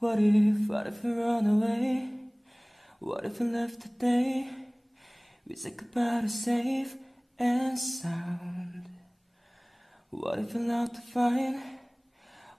What if, what if we run away? What if we left today? We said goodbye to safe and sound. What if we allowed to find?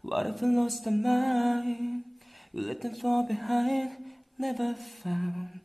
What if we lost our mind? We let them fall behind, never found.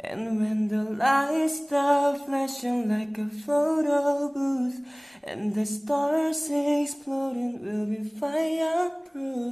And when the lights start flashing like a photo booth And the stars exploding, we'll be fireproof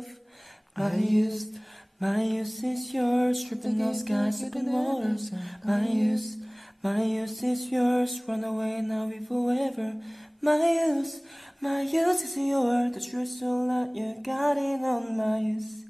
My use, my use is yours Tripping on skies, sipping waters. My use, my use is yours Run away now we forever. My use, my use is yours The truth so loud you got it on my use.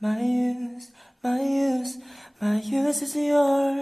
My use, my use, my use is yours